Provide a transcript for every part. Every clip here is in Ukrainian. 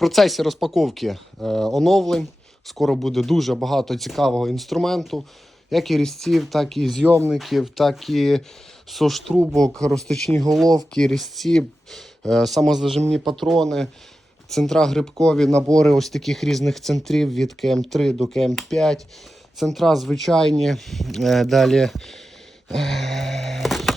процесі розпаковки е, оновлень. Скоро буде дуже багато цікавого інструменту, як і різців, так і зйомників, так і соштрубок, розточні головки, різці, е, самозажимні патрони, центра грибкові, набори ось таких різних центрів від КМ3 до КМ5, центра звичайні, е, далі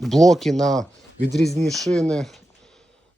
блоки на відрізні шини.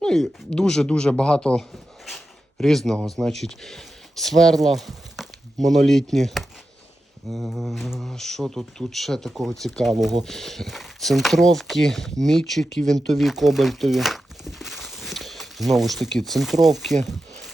Ну і дуже-дуже багато різного. Значить, сверла монолітні. Е, Що тут, тут ще такого цікавого? Центровки, мітчики винтові, кобальтові. Знову ж таки, центровки.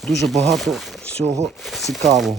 Дуже багато всього цікавого.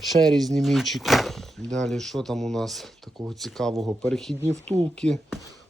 Ще різні мічики. Далі, що там у нас такого цікавого? Перехідні втулки.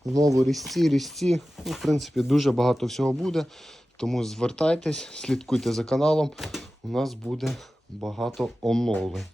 Знову різці, різці. Ну, в принципі, дуже багато всього буде. Тому звертайтесь, слідкуйте за каналом. У нас буде багато оновлень.